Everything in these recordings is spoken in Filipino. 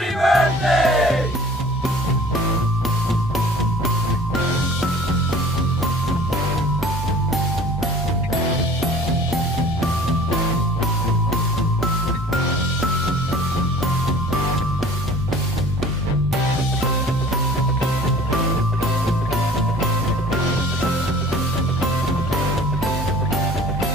Happy birthday!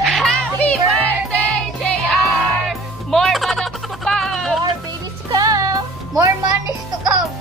Happy birthday, JR! More manaks to come! More babies to come! More monies to come.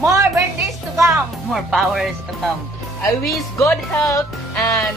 More birthdays to come. More powers to come. I wish good health and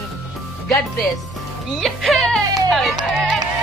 God bless. Yay! Happy birthday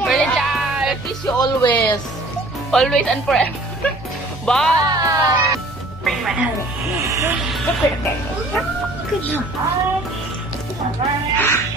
Happy birthday, birthday, Kiss you always. Always and forever. Bye!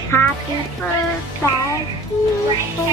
Happy birthday to you.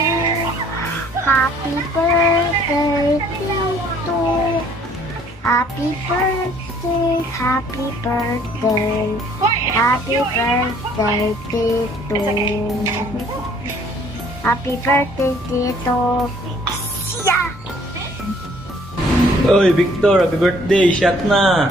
Happy birthday to you. Happy birthday, happy birthday. Happy birthday, Tito. Happy birthday, Tito. Yeah. Oy, Victor, happy birthday! Shot na!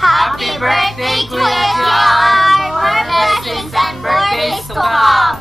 Happy birthday, Kuya John! More blessings and birthdays to come!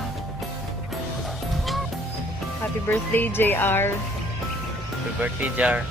Happy birthday, JR. Happy birthday, Jar.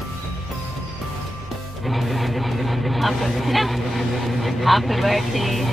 Happy birthday,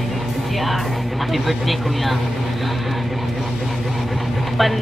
JR. Happy birthday, Kuya. Pan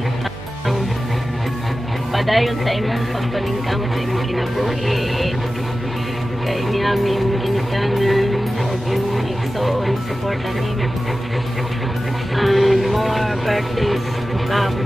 padayon sa imong pagpaningkamot sa imong kinabuhi. Kay niyamin ginikanan o imong igsoon suporta nimo. And more birthdays to come.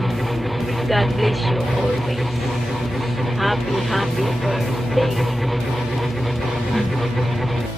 God bless you always. Happy, happy birthday.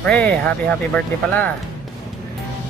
Pre, happy happy birthday pala.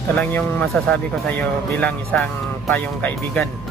Ito lang yung masasabi ko sa iyo bilang isang tayong kaibigan.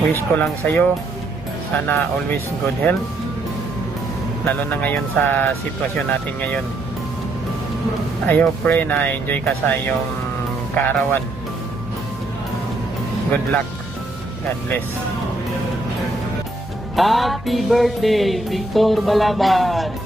Wish ko lang sa iyo sana always good health. Lalo na ngayon sa sitwasyon natin ngayon. Ayo pre na enjoy ka sa iyong kaarawan. Good luck. God bless. Happy birthday, Victor Balaban!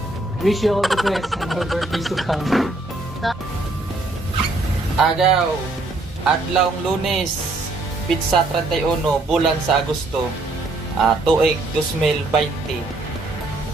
Wish you all the best and more birthdays to come. Agaw, adlawng lunes, pizza 31, bulan sa Agosto, ah, tuig 2020.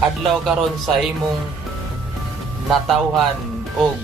Adlaw karon sa imong natawhan og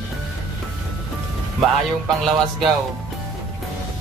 maayong panglawas gaw.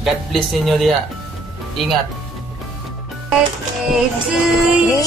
God bless ninyo diha. Ingat. birthday to you.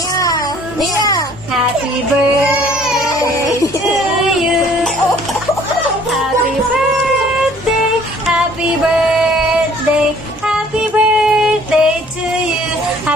Mia. Happy birthday to you.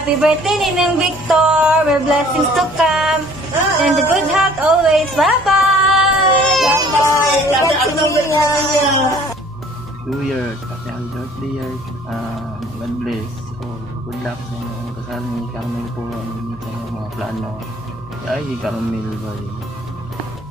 Happy birthday, Ninang Victor. May blessings to come. And the good health always. Bye-bye. New Year, happy happy birthday year. Uh, God bless. So, good luck sa inyong kasal ni Carmel po ang mga plano. Ay, Carmel ba rin?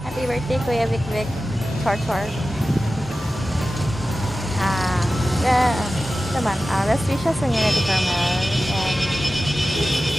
Happy birthday, Kuya Vic Vic. Chor Chor. Ah, uh, naman, ah, best wishes sa inyo Carmel.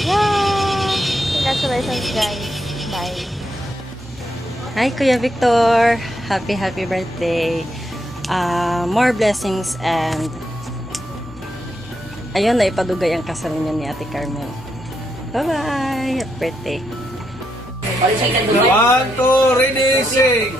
Yeah! Congratulations, guys. Bye. Hi, Kuya Victor. Happy, happy birthday. uh, more blessings and ayun na ipadugay ang kasal niya ni Ate Carmel. Bye-bye! Happy birthday! One, two, ready, sing!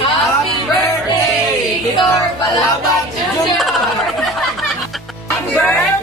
Happy birthday, Victor Balaban Jr. Happy birthday!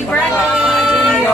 Happy birthday!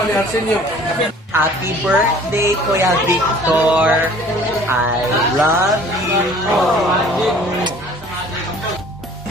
Happy birthday, Kuya Victor. I love you.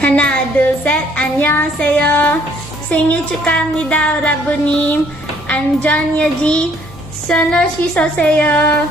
하나, 둘, 셋, 안녕하세요. 생일 축하합니다, 여러분님. 안전유지, 선호 씻으세요.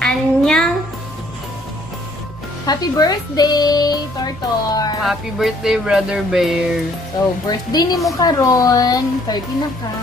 안녕. Happy birthday, Tortor! Happy birthday, Brother Bear! So, birthday ni mo karon, 30 na ka.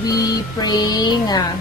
We pray nga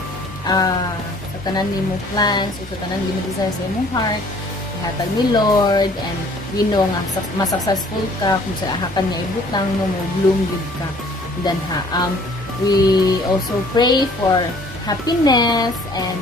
ah, sa tanan ni mo plans, sa tanan ni mo desire sa imong heart, ihatag ni Lord, and we know nga masuccessful ka kung sa ahakan nga ibutang mo, mo bloom good ka. Then ha, um, we also pray for happiness and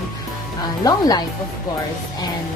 uh, long life, of course, and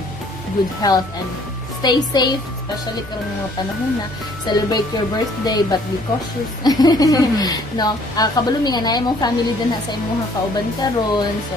good health and stay safe, especially karon mga panahon na celebrate your birthday but be cautious. no, uh, kabalumi nga na imong family din ha sa imong kauban karon. So,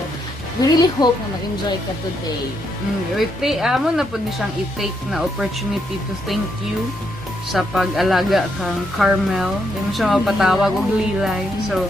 we really hope na mag-enjoy ka today. Mm, we take, amo na po ni siyang i-take na opportunity to thank you sa pag-alaga kang Carmel. Hindi mo siya mapatawag og lilay. So,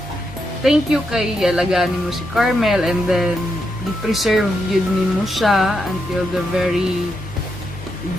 thank you kay alagaan mo si Carmel and then i-preserve yun ni mo siya until the very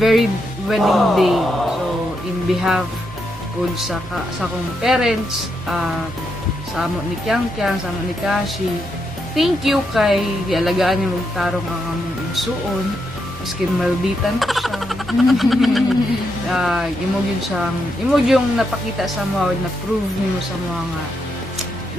very wedding day. So, in behalf po sa, ka, sa akong parents, uh, sa amo ni Kyang Kyang, sa amo ni Kashi, thank you kay gialagaan niyo magtarong ang among suon. Maskin malbitan ko siya. uh, imog yun siyang, imog yung napakita sa mo, na prove niyo sa mga nga,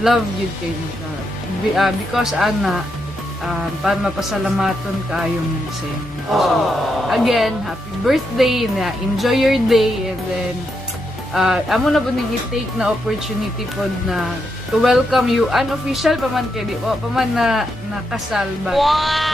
love yun kay mo. Uh, because ana, uh, para mapasalamaton kayo sa inyo. So, again, happy birthday na enjoy your day and then uh, amo na po ning i-take na opportunity po na to welcome you unofficial pa man kay di o pa man na nakasal but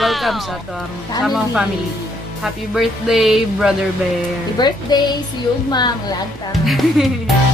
welcome sa to ang sa mga family. Happy birthday, Brother Bear. Happy birthday! See you, ma'am. Lagta.